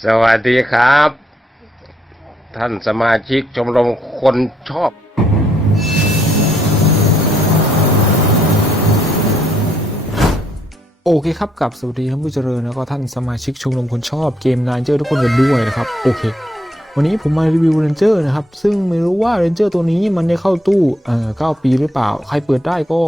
สวัสดีครับ ท่านสมาชิกชมรมคนชอบ โอเคครับกับสวัสดีท่านผู้เจริญแล้วก็ท่านสมาชิกชมรมคนชอบเกมน a เจอร์ทุกคนกันด้วยนะครับโอเค วันนี้ผมมารีวิวเรนเจอร์นะครับ ซึ่งไม่รู้ว่าเรนเจอร์ตัวนี้มันได้เข้าตู้เอ่อ9ปีหรือเปล่า ใครเปิดได้ก็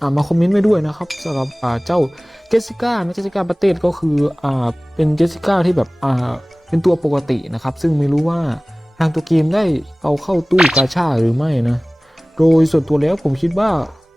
อ่ามาคอมเมนต์ไว้ด้วยนะครับสำหรับอ่าเจ้า เจสสิก้านะเจสสิก้าปาเต้ก็คืออ่าเป็นเจสสิก้าที่แบบอ่าเป็นตัวปกตินะครับ ซึ่งไม่รู้ว่าทางตัวเกมได้เอาเข้าตู้กาชาหรือไม่นะ โดยส่วนตัวแล้วผมคิดว่า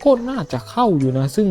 ก็น่าจะเข้าอยู่นะ ซึ่ง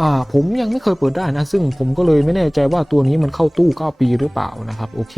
อ่าผมยังไม่เคยเปิดได้นะ ซึ่งผมก็เลยไม่แน่ใจว่าตัวนี้มันเข้าตู้ 9 ปีหรือเปล่านะครับ โอเค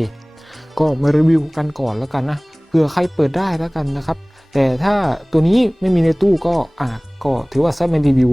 ก็มารีวิวกันก่อนแล้วกันนะเผื่อใครเปิดได้แล้วกันนะครับ แต่ถ้าตัวนี้ไม่มีในตู้ก็อ่าก็ถือว่าซับมารีวิว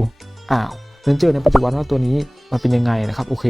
อ้าวเรนเจอร์ในปัจจุบันว่าตัวนี้ มันเป็นยังไงนะครับโอเค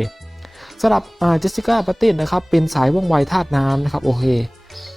สำหรับเจสสิก้าปาเต้นนะครับเป็นสายว่องไวธาตุน้ำนะครับโอเค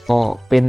ก็เป็น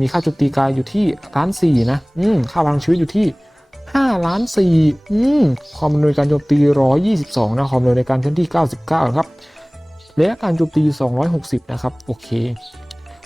มีค่าโจมตีกายอยู่ที่ล้านสี่นะอืมค่าพลังชีวิตอยู่ที่5ล้าน4อืมความอำนวยการโจมตี 122 นะความอำนวยในการเคลื่อนที่ 99 นะครับและการโจมตี 260 นะครับ โอเค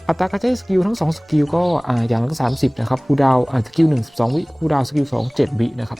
อัตราการใช้สกิลทั้ง 2 สกิลก็อ่าอย่างละ30 นะครับ คูดาวน์อ่าสกิล1 12 วิ คูดาวสกิล 2 7 วิ นะครับ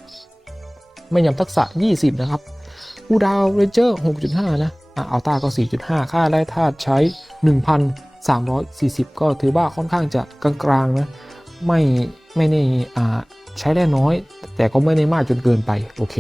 ไม่ยำทักษะ 20 นะครับ คูดาวเรเจอร์6.5 นะอัลต้าก็ 4.5 ค่าได้ธาตุใช้ 1,340 ก็ถือว่าค่อนข้างจะกลางๆนะ ไม่ไม่ได้อ่าใช้ได้น้อย แต่ก็ไม่ได้มากจนเกินไป โอเค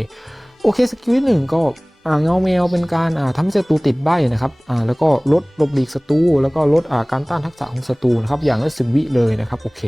โอเค สกิลที่หนึ่งก็อ่าเงาแมวเป็นการอ่าทำให้ศัตรูติดใบนะครับอ่าแล้วก็ลดลบหลีกศัตรูแล้วก็ลดอ่าการต้านทักษะของศัตรูนะครับอย่างละสิบวิเลยนะครับ โอเค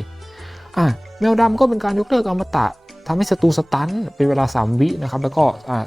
อ่าแมวดำก็เป็นการยกเลิกอมตะ ทำให้ศัตรูสตันเป็นเวลา 3 วินะครับ แล้วก็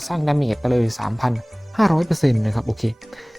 สร้างดาเมจไปเลย 3,500%นะครับโอเค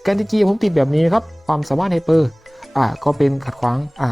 การตีจีผมติดแบบนี้นะครับความสามารถไฮเปอร์อ่าก็เป็นขัดขวางอ่า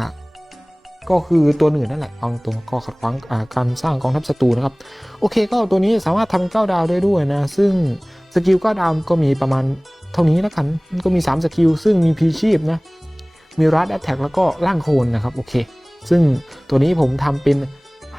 ก็คือตัวหนึ่งนั่นแหละเอาตรงก็ขัดขวางอ่าการสร้างกองทัพศัตรูนะครับโอเค ก็ตัวนี้สามารถทำเก้าดาวได้ด้วยนะ ซึ่งสกิลเก้าดาวก็มีประมาณเท่านี้แล้วกันมันก็มี 3 สกิล ซึ่งมีพีชีพนะมีรัดแอตแทกแล้วก็ร่างโคลนนะครับโอเค ซึ่งตัวนี้ผมทำเป็น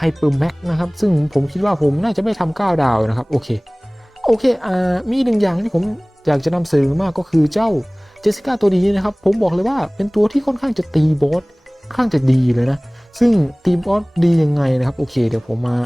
ไฮเปอร์แม็กนะครับ ซึ่งผมคิดว่าผมน่าจะไม่ทำเก้าดาวนะครับ โอเค โอเคอ่ามีหนึ่งอย่างที่ผมอยากจะนำเสนอมากก็คือเจ้าเจสสิก้าตัวนี้นะครับ ผมบอกเลยว่าเป็นตัวที่ค่อนข้างจะตีบอสค่อนข้างจะดีเลยนะ ซึ่งตีบอสดียังไงนะครับ โอเค เดี๋ยวผมมา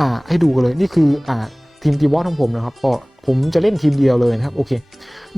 อ่าให้ดูกันเลย นี่คืออ่า ทีมตีบอสของผมนะครับก็ผมจะเล่นทีมเดียวเลยนะครับโอเค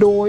โดย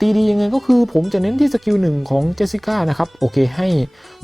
ตีดียังไงก็คือผมจะเน้นที่สกิลหนึ่งของเจสสิก้านะครับโอเคให้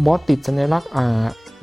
บอสติดสัญลักษณ์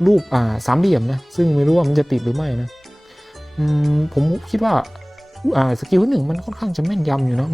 รูปาสามเหลี่ยมนะซึ่งไม่รู้ว่ามันจะติดหรือไม่นะมผมคิดว่าาสกิลหนึ่งมันค่อนข้างจะแม่นยำอยู่นะ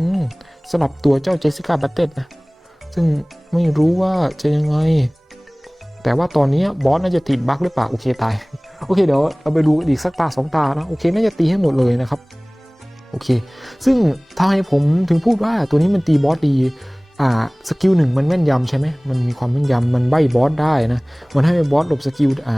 สำหรับตัวเจ้าเจสสิก้าบัตเต็นะซึ่งไม่รู้ว่าจะยังไง แต่ว่าตอนนี้บอสน่าจะติดบั๊กหรือเปล่าโอเคตาย โอเคเดี๋ยวเราไปดูอีกสักตาสองตานะโอเคน่าจะตีให้หมดเลยนะครับโอเค ซึ่งทำไมผมถึงพูดว่าตัวนี้มันตีบอสดีอ่าสกิลหนึ่งมันแม่นยำใช่ไหมมันมีความแม่นยำมันใบบอสได้นะมันให้บอสหลบสกิลอ่า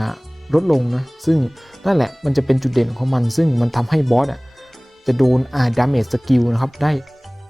ลดลงนะซึ่งนั่นแหละมันจะเป็นจุดเด่นของมัน ซึ่งมันทำให้บอสอะจะโดนอ่าดาเมจสกิลนะครับได้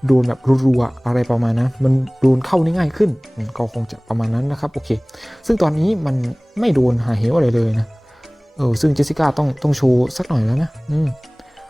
โดนแบบรัวๆอะไรประมาณนั้นมันโดนเข้าได้ง่ายขึ้นก็คงจะประมาณนั้นนะครับโอเค ซึ่งตอนนี้มันไม่โดนหาเหวอะไรเลยนะ เออซึ่งเจสสิก้าต้องต้องโชว์สักหน่อยแล้วนะ อืม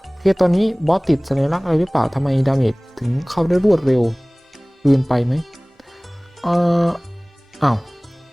โอเคตอนนี้บอสติดสัญลักษณ์อะไรหรือเปล่าทำไมดาเมจถึงเข้าได้รวดเร็วเกินไปไหมเอออ้าว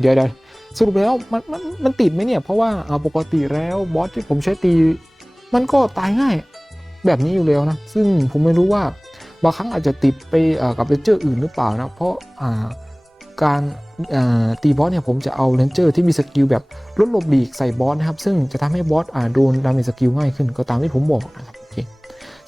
เดี๋ยวเดี๋ยวสรุปแล้วมันมันมันติดไหมเนี่ย เพราะว่าอ่าปกติแล้วบอสที่ผมใช้ตี มันก็ตายง่ายแบบนี้อยู่แล้วนะ ซึ่งผมไม่รู้ว่าบางครั้งอาจจะติดไปกับเลเจอร์อื่นหรือเปล่านะ เพราะอ่า การตีบอสเนี่ยผมจะเอาเลนเจอร์ที่มีสกิลแบบลดหลบหลีกใส่บอสนะครับ ซึ่งจะทำให้บอสอ่าโดนดาเมจสกิลง่ายขึ้นก็ตามที่ผมบอกนะครับโอเค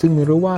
ซึ่งไม่รู้ว่า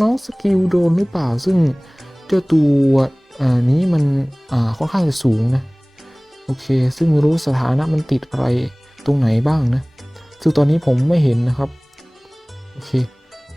น้องสกิลโดนหรือเปล่า ซึ่งเจ้าตัวนี้มันค่อนข้างจะสูงนะโอเค ซึ่งไม่รู้สถานะมันติดอะไรตรงไหนบ้างนะซึ่งตอนนี้ผมไม่เห็นนะครับโอเค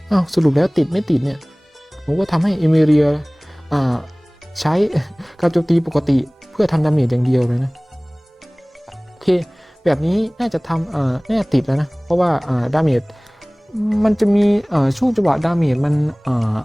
อ้าวสรุปแล้วติดไม่ติดเนี่ยผมก็ทำให้เอเมเรียอ่า ใช้การโจมตีปกติเพื่อทำดาเมจอย่างเดียวเลยนะ โอเค แบบนี้น่าจะทำอ่าน่าติดแล้วนะ เพราะว่าอ่าดาเมจมันจะมีอ่าช่วงจังหวะดาเมจมันอ่า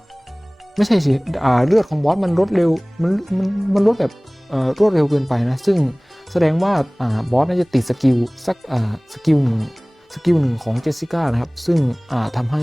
ไม่ใช่สิอ่าเลือดของบอสมันลดเร็วมันมันมันลดแบบเอ่อรวดเร็วเกินไปนะ ซึ่งแสดงว่าอ่าบอสน่าจะติดสกิลสักอ่าสกิลหนึ่งสกิลหนึ่งของเจสสิก้านะครับ ซึ่งอ่าทำให้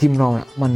ทีมเราเนี่ยมัน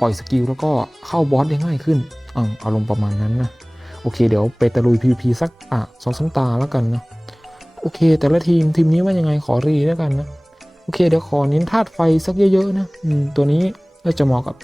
ปล่อยสกิลแล้วก็เข้าบอสได้ง่ายขึ้นอ่าอารมณ์ประมาณนั้นนะโอเค เดี๋ยวไปตะลุย PVP สักอะสองสามตาแล้วกันนะโอเค แต่ละทีมทีมนี้ว่ายังไงขอรีแล้วกันนะโอเคเดี๋ยวขอเน้นธาตุไฟสักเยอะๆนะตัวนี้น่าจะเหมาะกับ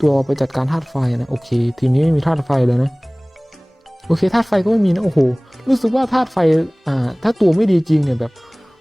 ตัวไปจัดการธาตุไฟนะโอเค ทีมนี้ไม่มีธาตุไฟเลยนะโอเคธาตุไฟก็ไม่มีนะโอ้โหรู้สึกว่าธาตุไฟอ่าถ้าตัวไม่ดีจริงเนี่ยแบบ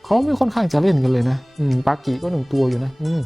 เขาไม่ค่อนข้างจะเล่นกันเลยนะอืมปากิก็หนึ่งตัวอยู่นะอืม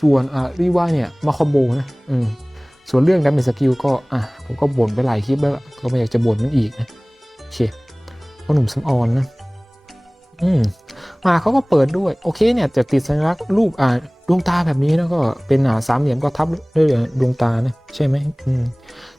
ส่วนอ่ารีวาเนี่ยมาคอมโบนะอืมส่วนเรื่องดาเมจสกิลก็อะผมก็บ่นไปหลายคลิปแล้วก็ไม่อยากจะบ่นมันอีกนะโอเคพ่อหนุ่มสำออนนะอืมมาเขาก็เปิดด้วย โอเคเนี่ยจะติดสัญลักษณ์รูปอ่าดวงตาแบบนี้แล้วก็เป็นอ่าสามเหลี่ยมก็ทับด้วยดวงตานะใช่ไหมอืม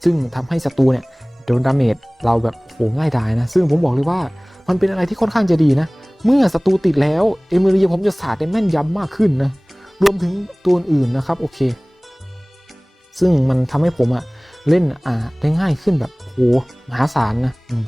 ซึ่งทำให้ศัตรูเนี่ยโดนดาเมจเราแบบโหง่ายดายนะ ซึ่งผมบอกเลยว่ามันเป็นอะไรที่ค่อนข้างจะดีนะ เมื่อศัตรูติดแล้ว เอมิเรียผมจะสาดได้แม่นยำมากขึ้นนะ รวมถึงตัวอื่นนะครับโอเค ซึ่งมันทำให้ผมอะเล่นอ่าได้ง่ายขึ้นแบบโหมหาศาลนะอืม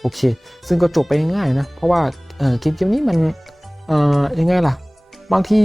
โอเค ซึ่งก็จบไปง่ายนะ เพราะว่าเกมเกมนี้มันเอ่อยังไงล่ะ บางที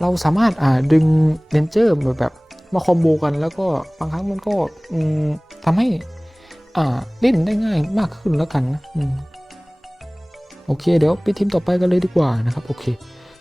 เราสามารถอ่าดึงเรนเจอร์แบบแบบมาคอมโบกัน แล้วก็บางครั้งมันก็อืมทำให้อ่าเล่นได้ง่ายมากขึ้นแล้วกันนะอืมโอเค เดี๋ยวไปทีมต่อไปกันเลยดีกว่านะครับ โอเค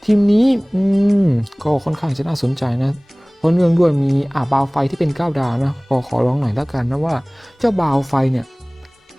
ทีมนี้อืมก็ค่อนข้างจะน่าสนใจนะเพราะเนื่องด้วยมีอ่าบาวไฟที่เป็น9ดาวนะก็ขอร้องหน่อยแล้วกันนะว่า เจ้าบาวไฟเนี่ย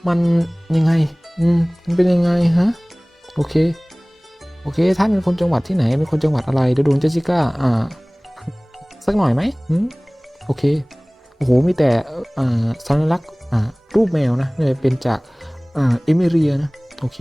มันยังไง อืมมันเป็นยังไงฮะโอเค โอเค ท่านเป็นคนจังหวัดที่ไหน เป็นคนจังหวัดอะไรเดี๋ยวดูเจสิก้าอ่า สักหน่อยไหมอืมโอเคโอ้โหมีแต่อ่าสัญลักษณ์อ่ารูปแมวนะเนี่ยเป็นจากอ่าเอมิเรียนะโอเค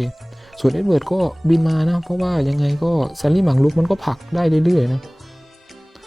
ส่วนเอ็ดเวิร์ดก็บินมานะ เพราะว่ายังไงก็แซลลี่หมังลุกมันก็ผลักได้เรื่อยๆนะ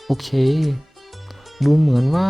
โอเค ดูเหมือนว่า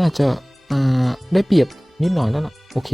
น่าจะาได้เปรียบนิดหน่อยแล้วล่ะ โอเค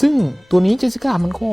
ซึ่งตัวนี้เจสิก้ามันก็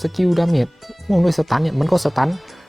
สกิลดาเมจห่วงด้วยสตันเนี่ยมันก็สตัน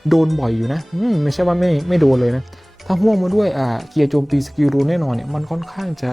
โดนบ่อยอยู่นะมไม่ใช่ว่าไม่ไม่โดนเลยนะ ถ้าห่วงมาด้วยเกียร์โจมตีสกิลโดนแน่นอนเนี่ยมันค่อนข้างจะ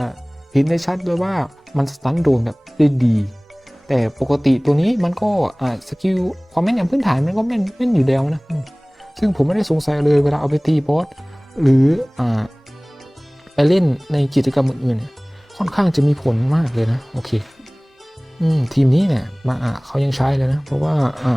เห็นได้ชัดเลยว่ามันสตันโดนแบบได้ดี แต่ปกติตัวนี้มันก็อ่าสกิลความแม่นยำพื้นฐานมันก็แม่นแม่นอยู่แล้วนะ ซึ่งผมไม่ได้สงสัยเลยเวลาเอาไปตีบอสหรืออ่าไปเล่นในกิจกรรมอื่นๆเนี่ยค่อนข้างจะมีผลมากเลยนะ โอเค อืมทีมนี้เนี่ยมาอะเขายังใช้เลยนะ เพราะว่าอ่า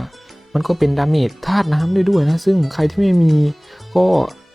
มันก็เป็นดาเมจธาตุน้ำได้ด้วยนะ ซึ่งใครที่ไม่มีก็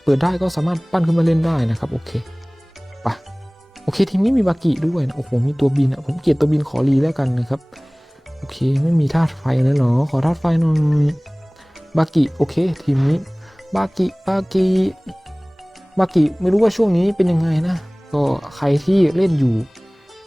เปิดได้ก็สามารถปั้นขึ้นมาเล่นได้นะครับ โอเคไปโอเคทีมนี้มีบากิด้วยนะโอ้โหมีตัวบินอะผมเกลียดตัวบินขอรีแล้วกันนะครับ โอเค ไม่มีธาตุไฟเลยเหรอ ขอธาตุไฟหน่อย บากิ โอเค ทีมนี้ บากิ บากิ บากิ ไม่รู้ว่าช่วงนี้เป็นยังไงนะ ก็ใครที่เล่นอยู่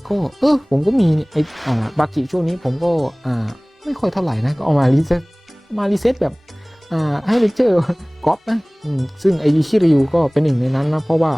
ก็ เออ ผมก็มีไออ่า บากิช่วงนี้ผมก็ อ่า ไม่ค่อยเท่าไหร่นะ ก็เอามารีเซ็ต มารีเซ็ตแบบ อ่า ให้เลเจอร์ก๊อปนะอืมซึ่งไอดีคิริวก็เป็นหนึ่งในนั้นนะ เพราะว่า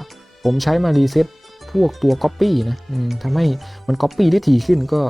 ผมใช้มารีเซ็ตพวกตัวก๊อปปี้นะอืมทำให้มันก๊อปปี้ได้ถี่ขึ้นก็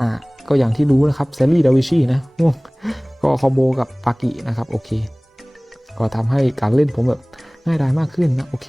อ่า ก็อย่างที่รู้นะครับเซลลี่ดาวิชีนะก็คอมโบกับบากินะครับโอเค ก็ทำให้การเล่นผมแบบง่ายดายมากขึ้นนะโอเค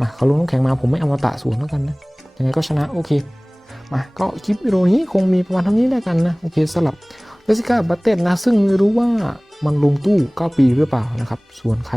มาเขาลงน้ำแข็งมาผมไม่เอามาตะสวนแล้วกันนะยังไงก็ชนะโอเคมาก็คลิปวิดีโอนี้คงมีประมาณเท่านี้แล้วกันนะโอเคสลับเลสิก้าบัตเต็นะซึ่งไม่รู้ว่ามันลงตู้ 9 ปีหรือเปล่านะครับ ส่วนใคร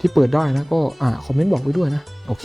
ที่เปิดได้นะก็อ่าคอมเมนต์บอกไว้ด้วยนะ โอเค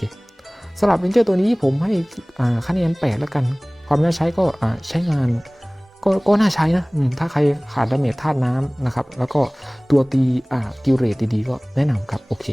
สลับเวนเจอร์ตัวนี้ผมให้อ่าคะแนน 8 แล้วกัน ความน่าใช้ก็อ่าใช้งาน ก็ก็น่าใช้นะถ้าใครขาดดาเมจธาตุน้ำนะครับ แล้วก็ตัวตีอ่ากิวเรตดีๆ ก็แนะนำครับ โอเค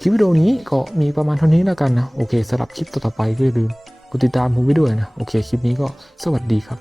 คลิปวิดีโอนี้ก็มีประมาณเท่านี้แล้วกันนะ โอเคสำหรับคลิปต่อๆไปก็อย่าลืมกดติดตามผมไว้ด้วยนะ โอเค คลิปนี้ก็สวัสดีครับ